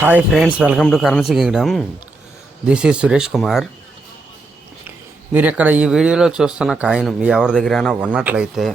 Hi friends welcome to currency kingdom this is Suresh Kumar మీరు ఇక్కడ ఈ వీడియోలో చూస్తున్న కాయిన్ మీ ఎవరి దగ్గరైనా ఉన్నట్లయితే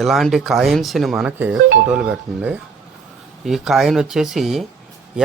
ఇలాంటి కాయిన్స్ని మనకి ఫోటోలు పెట్టండి. ఈ కాయిన్ వచ్చేసి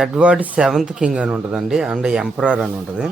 ఎడ్వర్డ్ సెవెంత్ కింగ్ అని ఉంటుందండి అండ్ ఎంపరర్ అని ఉంటుంది.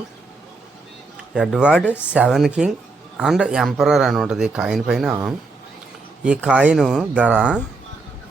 Edward seven king and emperor అని ఉంటుంది ఈ కాయిన్ పైన. ఈ కాయిన్ ధర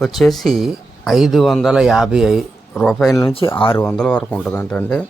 వచ్చేసి ఐదు వందల యాభై ఐదు రూపాయల నుంచి ఆరు వందల వరకు ఉంటుందంట అండి.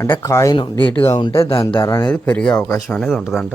అంటే కాయిన్ నీట్గా ఉంటే దాని ధర అనేది పెరిగే అవకాశం అనేది ఉంటుందంట.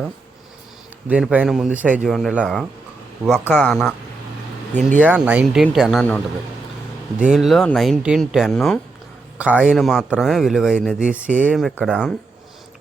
దీనిపైన ముందు సైజు చూడండి ఇలా. ఒక అన. ఇండియా నైన్టీన్ టెన్ అని ఉంటుంది. దీనిలో నైన్టీన్ టెన్ కాయిన్ మాత్రమే విలువైనది. సేమ్ ఇక్కడ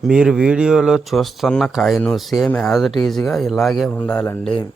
మీరు వీడియోలో చూస్తున్న కాయిన్ సేమ్ యాజ్ ఇట్ ఈజ్గా ఇలాగే ఉండాలండి.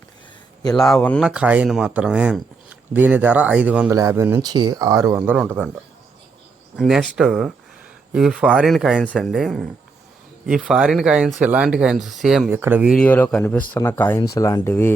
ఇలా ఉన్న కాయిన్ మాత్రమే. దీని ధర ఐదు వందల యాభై నుంచి ఆరు వందలు ఉంటుందంట. నెక్స్ట్ ఇవి ఫారిన్ కాయిన్స్ అండి. ఈ ఫారిన్ కాయిన్స్ ఇలాంటి కాయిన్స్ సేమ్ ఇక్కడ వీడియోలో కనిపిస్తున్న కాయిన్స్ లాంటివి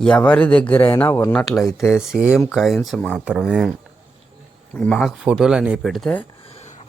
ఎవరి దగ్గరైనా ఉన్నట్లయితే సేమ్ కాయిన్స్ మాత్రమే. మాకు ఫోటోలు అనేవి పెడితే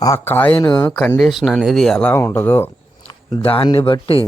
ఆ కాయిన్ కండిషన్ అనేది ఎలా ఉంటుందో దాన్ని బట్టి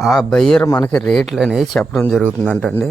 ఆ బయ్యర్ మనకి రేట్లు అనేవి చెప్పడం జరుగుతుందంటండి.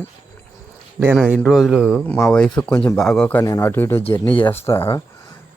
నేను ఇన్ని రోజులు మా వైఫ్ కొంచెం బాగోక నేను అటు ఇటు జర్నీ చేస్తా.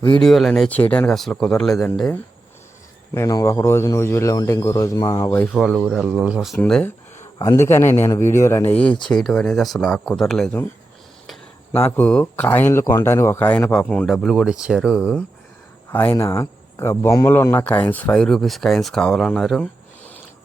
వీడియోలు అనేవి చేయడానికి అసలు కుదరలేదండి. నేను ఒక రోజు న్యూజివీడ్లో ఉంటే ఇంకో రోజు మా వైఫ్ వాళ్ళ ఊరు వెళ్ళాల్సి వస్తుంది. అందుకనే నేను వీడియోలు అనేవి చేయటం అనేది అసలు కుదరలేదు. నాకు కాయిన్లు కొనడానికి ఒక ఆయన పాపం డబ్బులు కూడా ఇచ్చారు. ఆయన బొమ్మలు ఉన్న కాయిన్స్ ఫైవ్ రూపీస్ కాయిన్స్ కావాలన్నారు.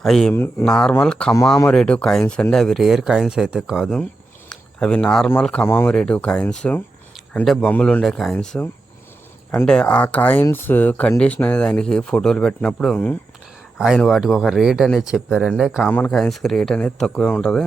అవి నార్మల్ కమామరేటివ్ కాయిన్స్ అండి. అవి రేర్ కాయిన్స్ అయితే కాదు. అవి నార్మల్ కమామరేటివ్ కాయిన్స్ అంటే బొమ్మలు ఉండే కాయిన్స్. అంటే ఆ కాయిన్స్ కండిషన్ అనేది ఆయనకి ఫోటోలు పెట్టినప్పుడు ఆయన వాటికి ఒక రేట్ అనేది చెప్పారండి. కామన్ కాయిన్స్కి రేట్ అనేది తక్కువే ఉంటుంది.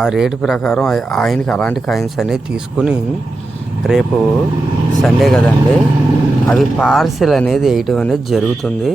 ఆ రేటు ప్రకారం ఆయనకి అలాంటి కాయిన్స్ అనేది తీసుకుని రేపు సండే కదండి అవి పార్సిల్ అనేది వేయటం అనేది జరుగుతుంది.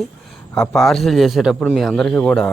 ఆ పార్సిల్ చేసేటప్పుడు మీ అందరికీ కూడా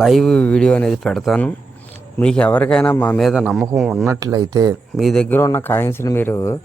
లైవ్ వీడియో అనేది పెడతాను. మీకు ఎవరికైనా మా మీద నమ్మకం ఉన్నట్లయితే మీ దగ్గర ఉన్న కాయిన్స్ని మీరు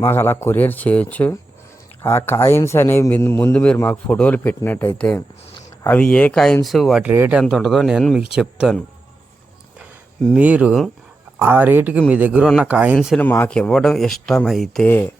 మాకు అలా కొరియర్ చేయొచ్చు. ఆ కాయిన్స్ అనేవి ముందు- ముందు మీరు మాకు ఫోటోలు పెట్టినట్టయితే అవి ఏ కాయిన్స్ వాటి రేట్ ఎంత ఉంటుందో నేను మీకు చెప్తాను. మీరు ఆ రేటుకి మీ దగ్గర ఉన్న కాయిన్స్ని మాకు ఇవ్వడం ఇష్టమైతే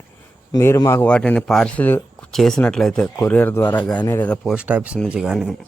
మీరు మాకు వాటిని పార్సిల్ చేసినట్లయితే కొరియర్ ద్వారా కానీ లేదా పోస్ట్ ఆఫీస్ నుంచి కానీ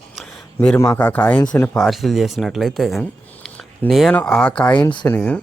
మీరు మాకు ఆ కాయిన్స్ని పార్సిల్ చేసినట్లయితే నేను ఆ కాయిన్స్ని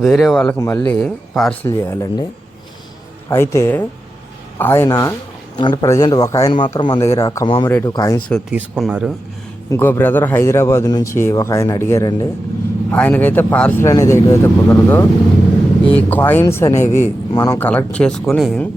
వేరే వాళ్ళకి మళ్ళీ పార్సిల్ చేయాలండి. అయితే ఆయన అంటే ప్రజెంట్ ఒక ఆయన మాత్రం మన దగ్గర కమామరేటివ్ కాయిన్స్ తీసుకున్నారు. ఇంకో బ్రదర్ హైదరాబాద్ నుంచి ఒక ఆయన అడిగారండి. ఆయనకైతే పార్సిల్ అనేది ఏటైతే కుదరదో ఈ కాయిన్స్ అనేవి మనం కలెక్ట్ చేసుకుని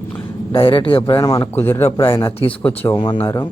డైరెక్ట్గా ఎప్పుడైనా మనకు కుదిరేటప్పుడు ఆయన తీసుకొచ్చి ఇవ్వమన్నారు.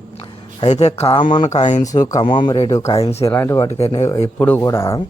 అయితే కామన్ కాయిన్స్ కమామరేటివ్ కాయిన్స్ ఇలాంటి వాటికైనా ఎప్పుడు కూడా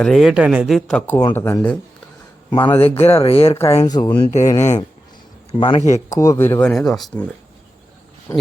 రేట్ అనేది తక్కువ ఉంటుందండి. మన దగ్గర రేర్ కాయిన్స్ ఉంటేనే మనకి ఎక్కువ విలువ అనేది వస్తుంది.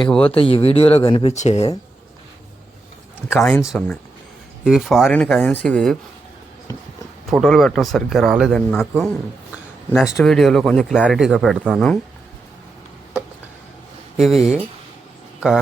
ఇకపోతే ఈ వీడియోలో కనిపించే కాయిన్స్ ఉన్నాయి. ఇవి ఫారిన్ కాయిన్స్ ఇవి ఫోటోలు పెట్టడం సరిగ్గా రాలేదండి నాకు. నెక్స్ట్ వీడియోలో కొంచెం క్లారిటీగా పెడతాను. ఇవి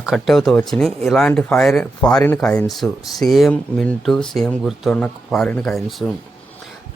కట్ అవుతూ వచ్చినాయి. ఇలాంటి fire foreign coins same mint same గుర్తున్న ఫారిన్ కాయిన్స్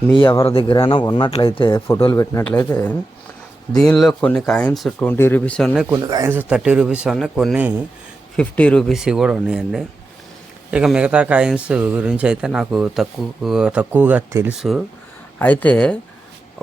మీ ఎవరి దగ్గరైనా ఉన్నట్లయితే ఫోటోలు పెట్టినట్లయితే దీనిలో కొన్ని కాయిన్స్ ట్వంటీ రూపీస్ ఉన్నాయి కొన్ని కాయిన్స్ థర్టీ రూపీస్ ఉన్నాయి కొన్ని ఫిఫ్టీ రూపీస్ కూడా ఉన్నాయండి. ఇక మిగతా కాయిన్స్ గురించి అయితే నాకు తక్కువ తక్కువగా తెలుసు. అయితే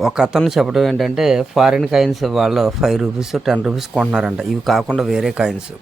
ఒక అతను చెప్పడం ఏంటంటే ఫారిన్ కాయిన్స్ వాళ్ళు ఫైవ్ రూపీస్ టెన్ రూపీస్ కొంటున్నారంట. ఇవి కాకుండా వేరే కాయిన్స్.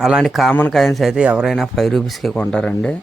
అలాంటి కామన్ కాయిన్స్ అయితే ఎవరైనా ఫైవ్ రూపీస్కి కొంటారండి.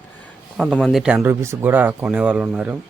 కొంతమంది టెన్ రూపీస్కి కూడా కొనేవాళ్ళు ఉన్నారు.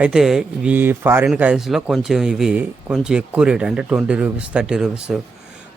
అయితే ఇవి ఫారిన్ కాయిన్స్లో కొంచెం ఇవి కొంచెం ఎక్కువ రేట్ అంటే twenty rupees thirty rupees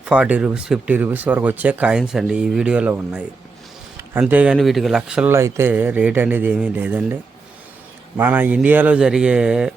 forty rupees fifty rupees వరకు వచ్చే కాయిన్స్ అండి ఈ వీడియోలో ఉన్నాయి. అంతేగాని వీటికి లక్షల్లో అయితే రేట్ అనేది ఏమీ లేదండి. మన ఇండియాలో జరిగే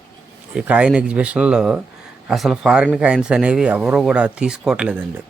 ఈ కాయిన్ ఎగ్జిబిషన్లో అసలు ఫారిన్ కాయిన్స్ అనేవి ఎవరు కూడా తీసుకోవట్లేదండి.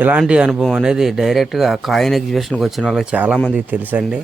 ఇలాంటి అనుభవం అనేది డైరెక్ట్గా కాయిన్ ఎగ్జిబిషన్కి వచ్చిన వాళ్ళకి చాలామందికి తెలుసండి.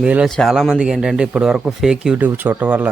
మీలో చాలామందికి ఏంటంటే ఇప్పటివరకు ఫేక్ యూట్యూబ్ చూడటం వల్ల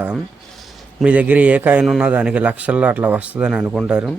మీ దగ్గర ఏ కాయిన్ ఉన్నా దానికి లక్షల్లో అట్లా వస్తుందని అనుకుంటారు.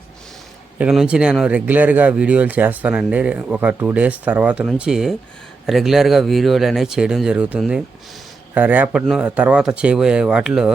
ఇక నుంచి నేను రెగ్యులర్గా వీడియోలు చేస్తానండి. ఒక టూ డేస్ తర్వాత నుంచి రెగ్యులర్గా వీడియోలు అనేవి చేయడం జరుగుతుంది. ఆ రేపటి తర్వాత చేయబోయే వాటిలో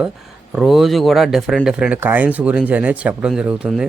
రోజు కూడా డిఫరెంట్ డిఫరెంట్ కాయిన్స్ గురించి అనేది చెప్పడం జరుగుతుంది.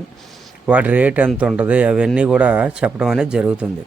వాటి రేట్ ఎంత ఉంటుంది అవన్నీ కూడా చెప్పడం అనేది జరుగుతుంది.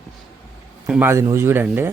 మాది నూజివీడు అండి.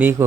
మీకు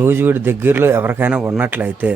నూజివీడు దగ్గరలో ఎవరికైనా ఉన్నట్లయితే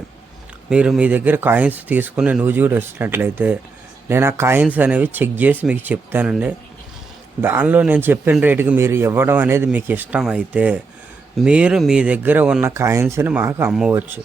మీరు మీ దగ్గర కాయిన్స్ తీసుకుని నూజివీడు వచ్చినట్లయితే నేను ఆ కాయిన్స్ అనేవి చెక్ చేసి మీకు చెప్తానండి. దానిలో నేను చెప్పిన రేటుకి మీరు ఇవ్వడం అనేది మీకు ఇష్టం అయితే మీరు మీ దగ్గర ఉన్న కాయిన్స్ని మాకు అమ్మవచ్చు.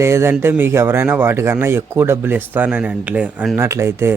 లేదంటే మీకు ఎవరైనా వాటికన్నా ఎక్కువ డబ్బులు ఇస్తానని అంటలే అన్నట్లయితే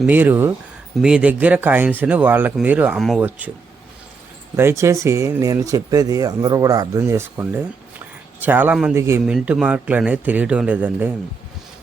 మీరు మీ దగ్గర కాయిన్స్ని వాళ్ళకి మీరు అమ్మవచ్చు. దయచేసి నేను చెప్పేది అందరూ కూడా అర్థం చేసుకోండి. చాలామందికి మింట్ మార్కులు అనేది తెలియటం లేదండి.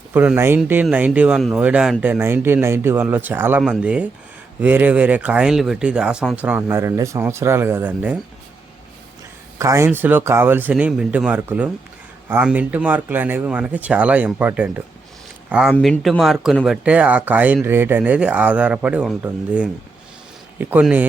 ఇప్పుడు నైన్టీన్ నైంటీ వన్ నోయిడా అంటే నైన్టీన్ నైంటీ వన్లో చాలామంది వేరే వేరే కాయిన్లు పెట్టి ఇది ఆ సంవత్సరం అంటున్నారండి. సంవత్సరాలు కదండి. కాయిన్స్లో కావలసిన మింటు మార్కులు. ఆ మింటు మార్కులు అనేవి మనకి చాలా ఇంపార్టెంట్. ఆ మింట్ మార్కుని బట్టే ఆ కాయిన్ రేట్ అనేది ఆధారపడి ఉంటుంది. కొన్ని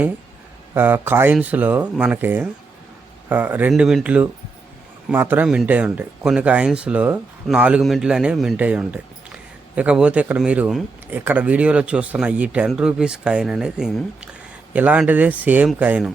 కాయిన్స్లో మనకి రెండు మింట్లు మాత్రమే మింట్ అయి ఉంటాయి. కొన్ని కాయిన్స్లో నాలుగు మింట్లు అనేవి మింట్ అయి ఉంటాయి. ఇకపోతే ఇక్కడ మీరు ఇక్కడ వీడియోలో చూస్తున్న ఈ టెన్ రూపీస్ కాయిన్ అనేది ఇలాంటిదే సేమ్ కాయిన్.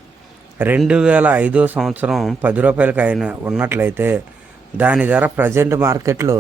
రెండు వేల ఐదో సంవత్సరం పది రూపాయల కాయిన్ ఉన్నట్లయితే దాని ధర ప్రజెంట్ మార్కెట్లో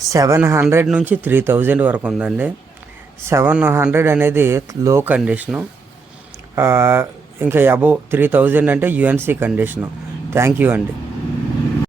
సెవెన్ హండ్రెడ్ నుంచి త్రీ థౌజండ్ వరకు ఉందండి. సెవెన్ హండ్రెడ్ అనేది లో కండిషను. ఇంకా అబోవ్ త్రీ థౌజండ్ అంటే యుఎన్సి కండిషను. థ్యాంక్ యూ అండి.